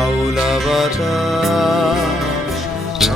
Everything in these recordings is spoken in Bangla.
আউলা বাতাস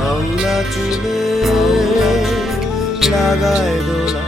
আউলা চুলে লাগায় দোলা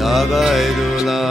লাগায় দোলা।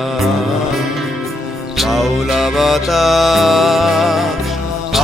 আউলা বাতাস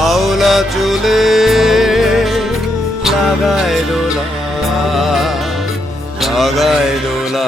আউলা চুলে লাগায় দোলা লাগায় দোলা।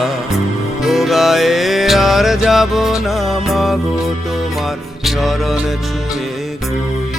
আর যাব না মাগো তোমার চরণ ছুঁয়ে কই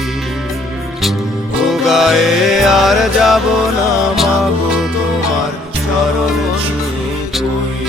ও গায়ে আর যাব না মাগো তোমার চরণ ছুঁয়ে কই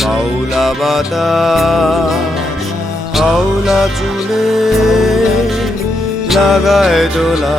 পাউলা বাতাস পাউলা চুলে লাগায় দোলা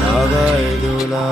লাগায় দোলা।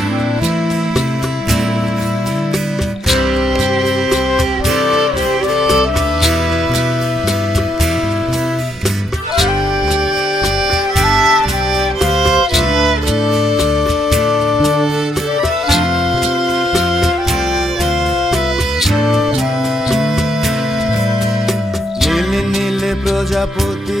প্রজাপতি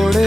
ওড়ে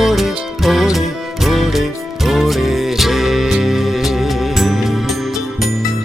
ওড়ে ওড়ে ওড়ে ওড়ে হে।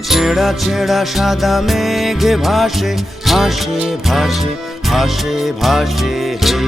ছেঁড়া ছেঁড়া সাদা মেঘে ভাসে হাসে ভাসে হাসে ভাসে হে।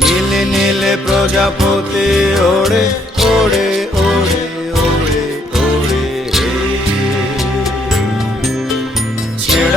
নীলে, নীল প্রজাপতি ওড়ে ওড়ে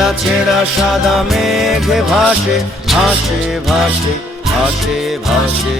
ছেঁড়া ছেঁড়া সাদা মেঘে ভাসে ভাসে ভাসে ভাসে ভাসে।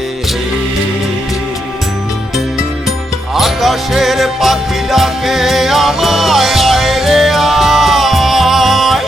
আকাশের পাখি ডাকে আমায় আয় রে আয়।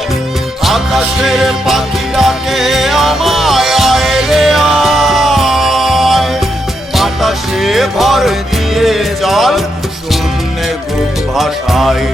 আকাশের পাখি ডাকে আমায় আয় রে আয়। বাতাসে ভর দিয়ে জল শূন্যে বুক ভাসাই।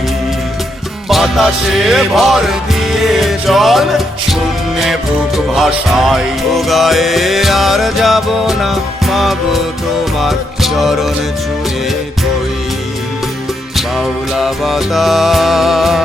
বাতাসে ভর দিয়ে জল শূন্যে বুক ভাসাই ও গায়ে আর যাব না মাগো তোমার চরণ ছুঁয়ে কই বাউলা বাতাস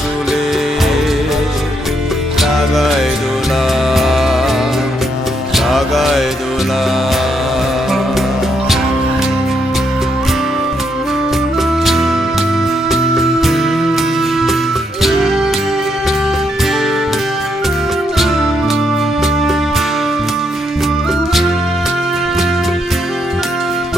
চুলে লাগায় দোলা লাগায় দোলা।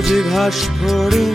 সবুজ ঘাস ফড়ি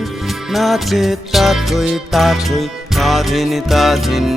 নাচে তাথই তাথই তাধিন তাধিন।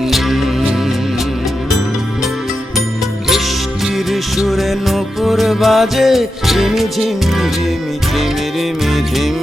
বৃষ্টির সুরে নুপুর বাজে, ঝিমি ঝিমি ঝিমি ঝিমি রিমি ঝিম।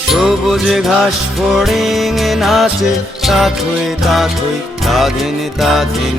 সবুজ ঘাস ফড়িং নাচে তাথই তাথই তাধিন তাধিন।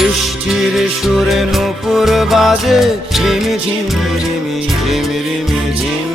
বৃষ্টির সুরে নুপুর বাজে, ঝিমি ঝিমি রিমি ঝিমি রিমি ঝিম।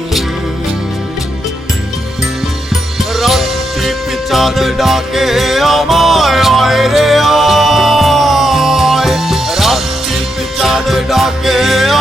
রাত্রি চাঁদ ডাকে, আমায় আয় রে আয়। রাত্রি চাঁদ ডাকে,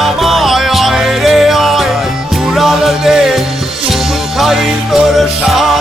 আমায় আয় রে আয়। উড়াল দে চুম খাই তোর সাদা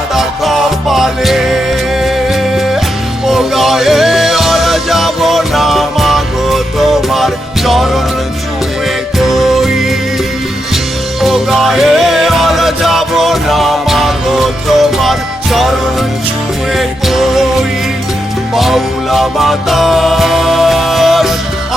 বাতাস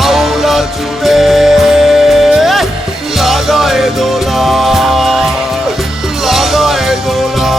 আউলা চুড়ে, লাগায় দোলা লাগায় দোলা,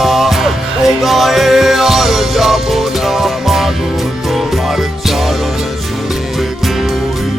ও গায়ে আর যাব না, মাগো তোমার চরণ ছুঁয়ে কই।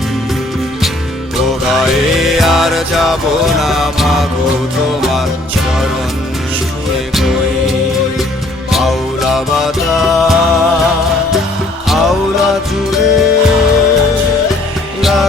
যাব না, মাগো তোমার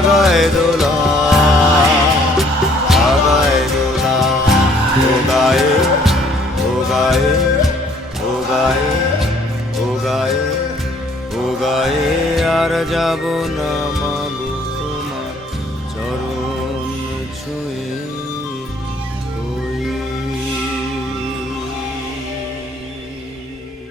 লাগায় দোলা, আগায় দোলা, ও গায়ে ও গায়ে ও গায়ে ও গায়ে ও গায়ে আর যাব না